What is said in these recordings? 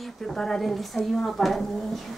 Voy a preparar el desayuno para mi hija.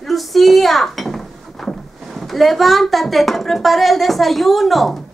Lucía, levántate, te preparé el desayuno.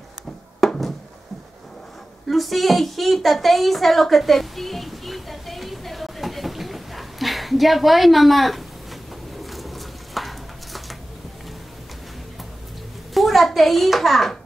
Lucía, hijita, te hice lo que te... Lucía, hijita, te hice lo que te gusta. Ya voy, mamá. Apúrate, hija.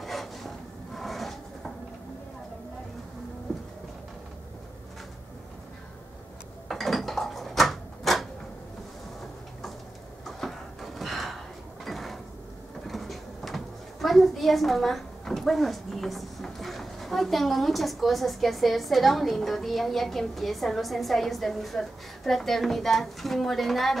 Buenos días, mamá. Buenos días, hijita. Hoy tengo muchas cosas que hacer. Será un lindo día ya que empiezan los ensayos de mi fra- fraternidad, mi morenada.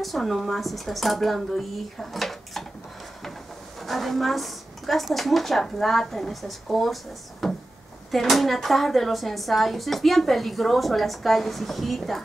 Eso nomás estás hablando, hija. Además, gastas mucha plata en esas cosas. Termina tarde los ensayos. Es bien peligroso las calles, hijita.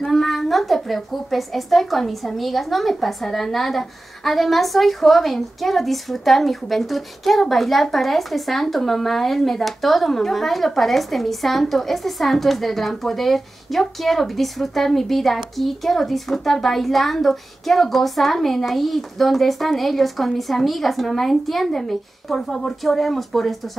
Mamá, no te preocupes, estoy con mis amigas, no me pasará nada. Además, soy joven, quiero disfrutar mi juventud, quiero bailar para este santo, mamá, él me da todo, mamá. Yo bailo para este mi santo, este santo es del gran poder. Yo quiero disfrutar mi vida aquí, quiero disfrutar bailando, quiero gozarme en ahí donde están ellos con mis amigas, mamá, entiéndeme. Por favor, que oremos por estos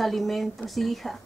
alimentos, hija.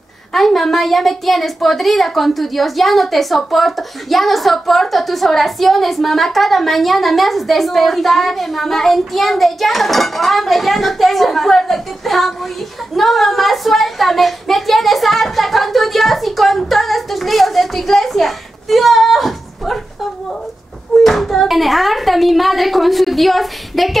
Ay, mamá, ya me tienes podrida con tu Dios, ya no te soporto, ya no soporto tus oraciones, mamá, cada mañana me haces despertar, hija, mamá, entiende, ya no tengo hambre, ya no tengo Recuerda que te amo, hija. No, mamá, suéltame, me tienes harta con tu Dios y con todos tus líos de tu iglesia. Dios, por favor, cuídate. Tiene harta mi madre con su Dios. ¿De qué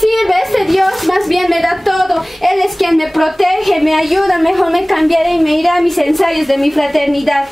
sirve ese Dios? Más bien me da todo. Él es quien me protege, me ayuda. Mejor me cambiaré y me iré a mis ensayos de mi fraternidad.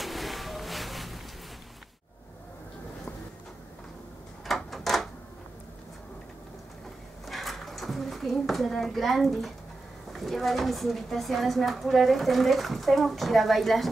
Será el gran. Llevaré mis invitaciones, me apuraré, tendré, tengo que ir a bailar.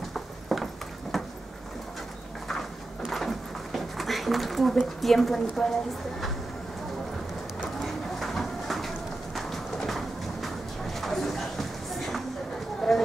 Ay, no tuve tiempo ni para esto.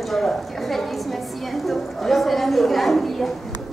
Qué feliz me siento. Hoy será mi gran día.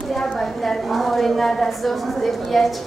Iré a bailar morenadas dosis de viaje.